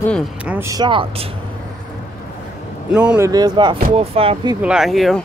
Hmm, I'm shocked. Normally there's about four or five people out here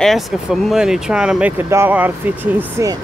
asking for money trying to make a dollar out of 15 cents.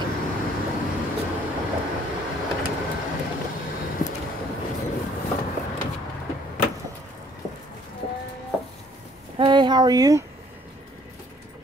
Hey, how are you?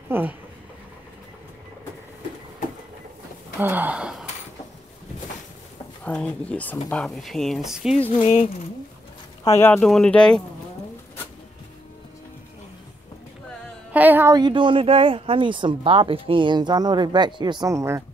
Huh. I need to get some bobby pins. Excuse me. How y'all doing today? Hey, how are you doing today? I need some bobby pins. I know they're back here somewhere.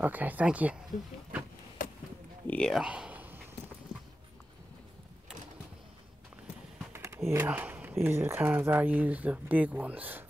Okay, thank you. Yeah. Yeah, these are the kinds I use, the big ones.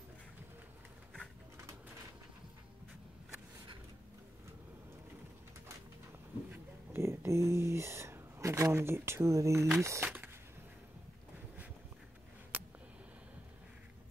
Get these. I'm going to get two of these.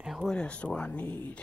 And what else do I need?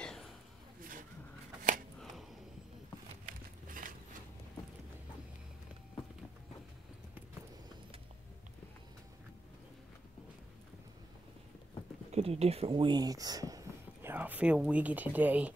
Look at the different wigs. Y'all feel wiggy today.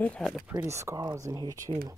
They got the pretty scarves in here too.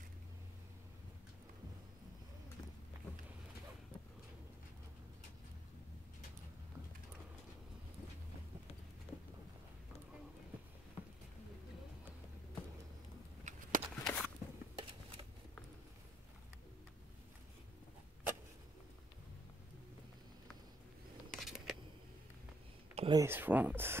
Lace fronts.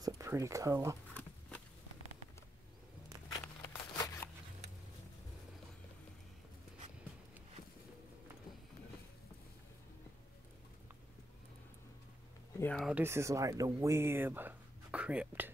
It's a pretty color. Y'all, this is like the web crypt.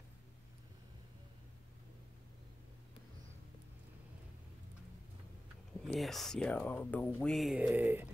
Yes, y'all, the web,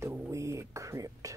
the web crypt.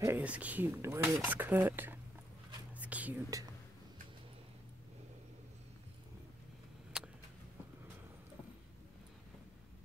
That is cute. The way it's cut, cute.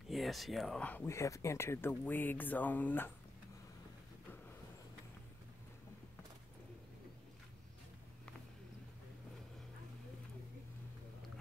Yes, y'all, we have entered the wig zone.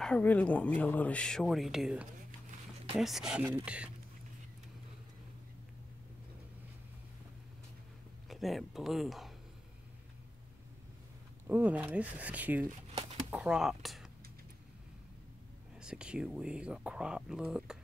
I really want me a little shorty dude. That's cute. Look at that blue. Ooh, now this is cute. Cropped. That's a cute wig, a cropped look.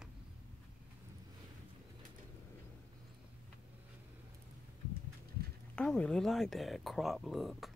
I really like that crop look.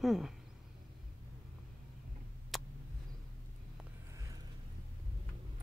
Hmm.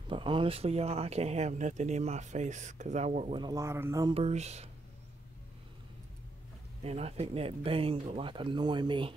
But honestly, y'all, I can't have nothing in my face because I work with a lot of numbers. And I think that bang would like annoy me.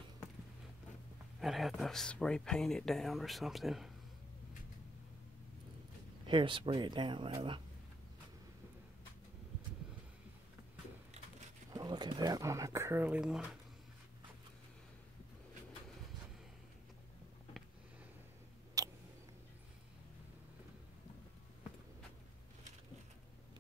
I'd have to spray paint it down or something. Hairspray it down, rather. Oh, look at that on a curly one.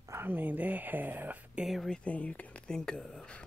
I mean, they have everything you can think of.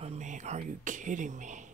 I mean, are you kidding me?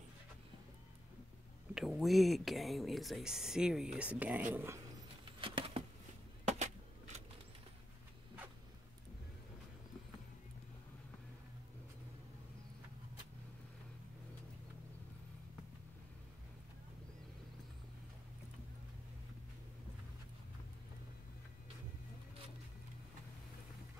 The wig game is a serious game.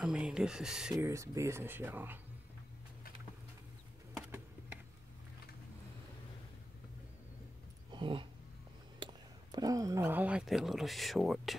I mean, this is serious business, y'all. little short.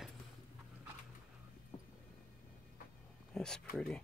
That's pretty.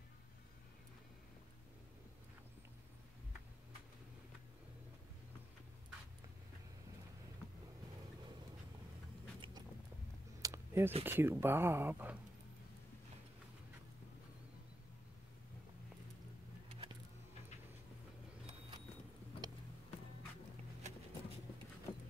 There's a cute bob.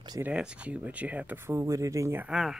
See, that's cute, but you have to fool with it in your eye.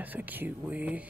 That's a cute wig.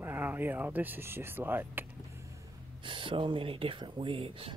Wow, y'all, this is just like so many different wigs.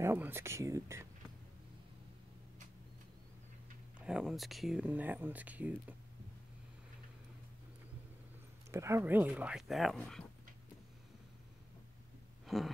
That one's cute. That one's cute and that one's cute. But I really like that one. Hmm.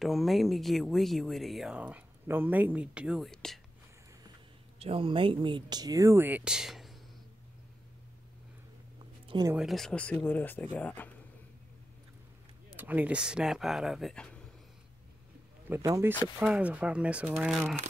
Don't make me get wiggy with it, y'all. Don't make me do it. Don't make me do it. Anyway, let's go see what else they got. I need to snap out of it. But don't be surprised if I mess around.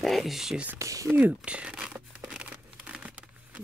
That is just cute.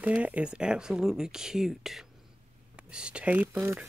That is absolutely cute. It's tapered.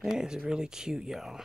That is really cute, y'all.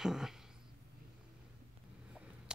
Hmm.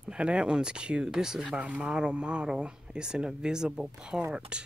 Now that one's cute. This is by Model Model. It's an invisible part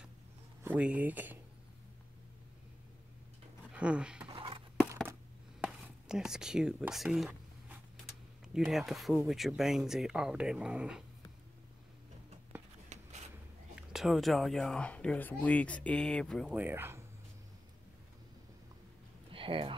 wig. Hmm. That's cute, but see, you'd have to fool with your bangs all day long. Told y'all, y'all, there's wigs everywhere. Hair.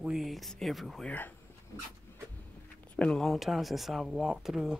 Wigs everywhere. It's been a long time since I've walked through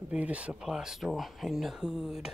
a beauty supply store in the hood.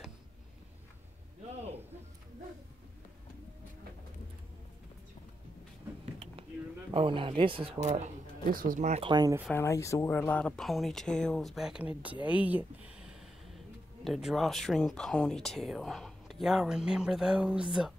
Oh, now this is what this was my claim to fame. I used to wear a lot of ponytails back in the day. The drawstring ponytail. Do y'all remember those? the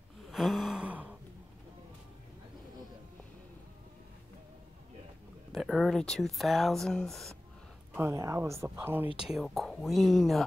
early 2000s. Honey, I was the ponytail queen.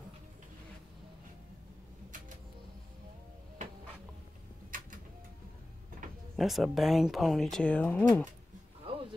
That's a bang ponytail. Hmm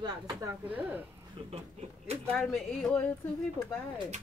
about to stock it up. it's vitamin E oil too. People buy it.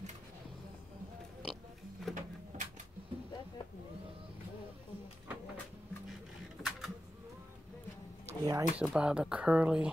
Yeah, I used to buy the curly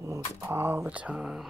ones all the time.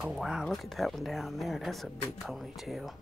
Oh wow, look at that one down there. That's a big ponytail.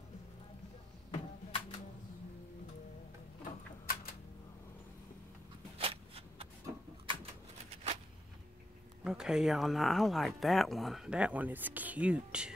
Y'all, now I like that one. That one is cute.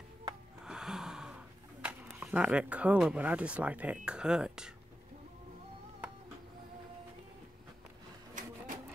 Not that color, but I just like that cut.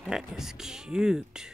That is cute.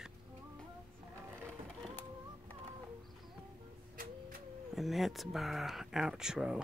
And that's by Outre.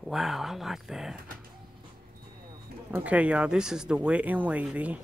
Wow, I like that. Okay, y'all, this is the Wet and Wavy.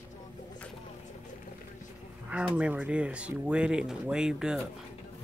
I remember this. You wet it and it waved up.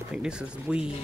I think this is weave.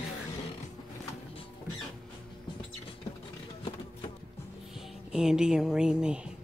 Indian Remy.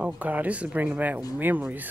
Oh God, this is bringing back memories.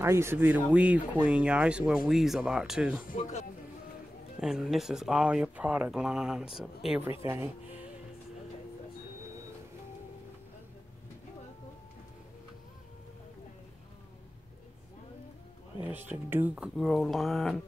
I used to be the weave queen, y'all. I used to wear weaves a lot too. And this is all your product lines of everything. There's the Doo Gro line.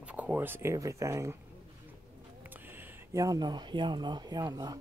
Of course, everything. Y'all know, y'all know, y'all know.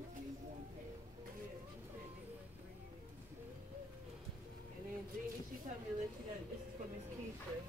And then Jeannie, she told me to let you know this is for Miss Keisha.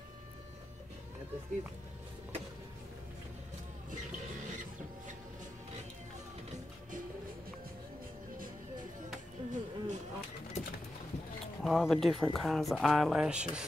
All the different kinds of eyelashes.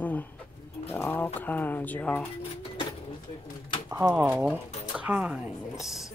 Mm. All kinds, y'all. All kinds.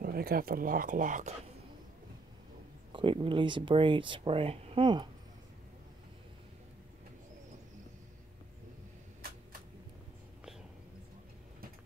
Well, they got the lock lock. Quick release braid spray. Huh.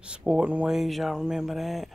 Sporting ways, y'all remember that?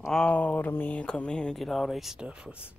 All the men come in here and get all their stuff with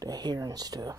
the hair and stuff.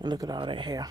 And look at all that hair.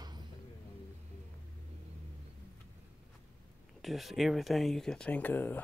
Just everything you could think of.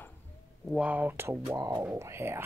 Wall to wall hair.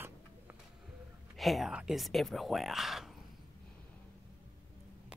Hair is everywhere.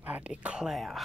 I declare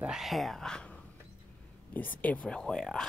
the hair is everywhere.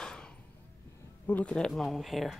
Ooh, look at that long hair.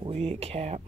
Wig cap.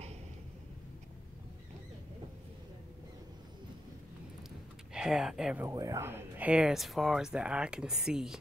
Hair everywhere. Hair as far as the eye can see.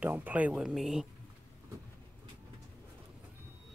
Don't play with me.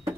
I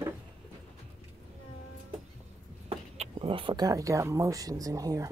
forgot you got motions in here.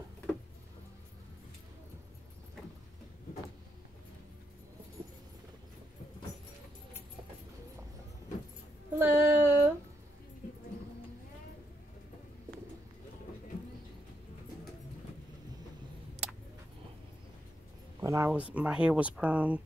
When I was, my hair was perm.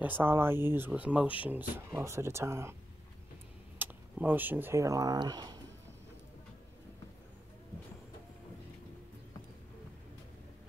That's all I used was motions most of the time. Motions hairline.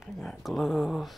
I got gloves.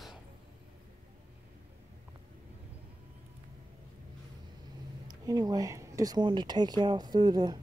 Anyway, just wanted to take y'all through the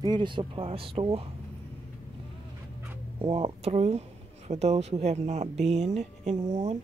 beauty supply store. Walk through for those who have not been in one.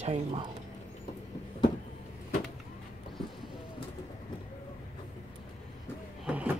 Edge tamer. Hmm.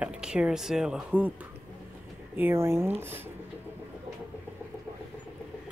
Got the carousel, a hoop, earrings,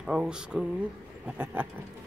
old school.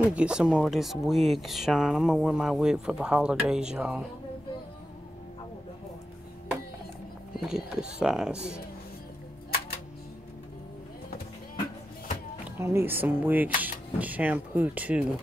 Let me get some more of this wig shine. I'm gonna wear my wig for the holidays, y'all. Get this size. I need some wig sh- shampoo too.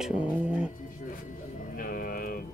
Two. No,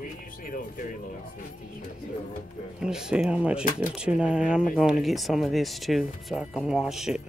we usually don't carry long sleeve t-shirts. Let's see how much is this two nine. I'm to get some of this too, so I can wash it.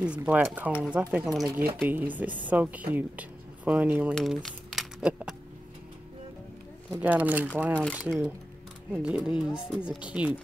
These black cones. I think I'm gonna get these. It's so cute. Funny rings. I got them in brown too. I'm get these. These are cute.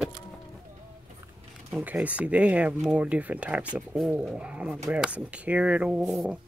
okay, see they have more different types of oil. I'm gonna grab some carrot oil.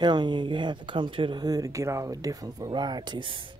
Telling you, you have to come to the hood to get all the different varieties.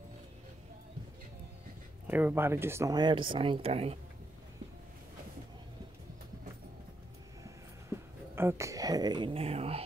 Everybody just don't have the same thing. Okay, now.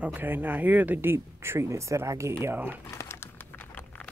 Okay, now here are the deep treatments that I get, y'all.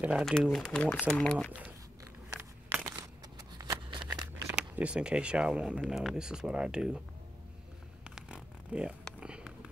That I do once a month. Just in case y'all want to know, this is what I do. Yeah,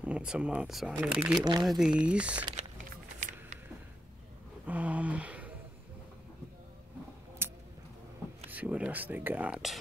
once a month. So I need to get one of these. Um, see what else they got.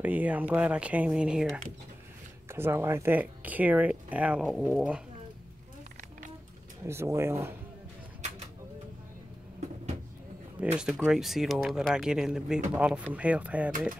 But yeah, I'm glad I came in here because I like that carrot aloe oil as well. There's the grapeseed oil that I get in the big bottle from Health Habit.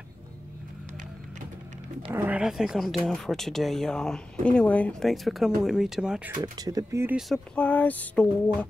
Alright, I think I'm done for today, y'all. Anyway, thanks for coming with me to my trip to the beauty supply store.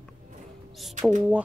Store.